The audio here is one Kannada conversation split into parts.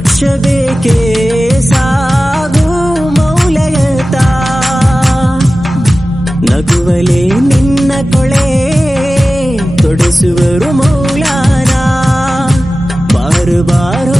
ಲಕ್ಷ ಬೇಕೇ ಸಾಗು ಮೌಲಯತ ನಿನ್ನ ಕೊಳೆ ತೊಡಸುವರು ಮೌಲಾನ. ಬಾರು ಬಾರು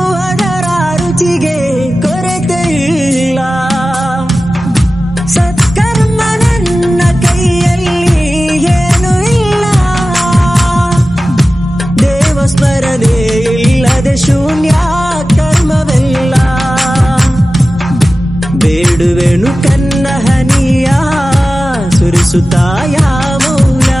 సుతాయా సుతాయామౌనా?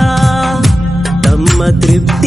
తమ్మ తృప్తి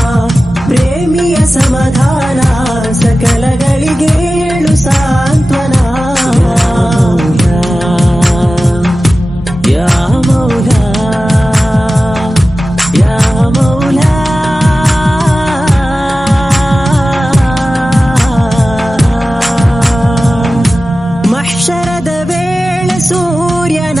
ಮಹ್ಷರದ ವೇಳೆ ಸೂರ್ಯನ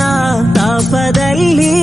ತಾಪದಲ್ಲಿ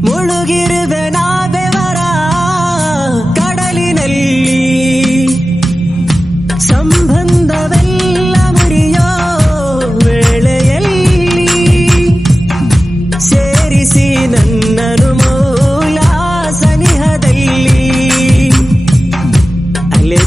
ಮುಳುಗಿರುವೆನ.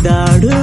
ನಡೆದಾಡು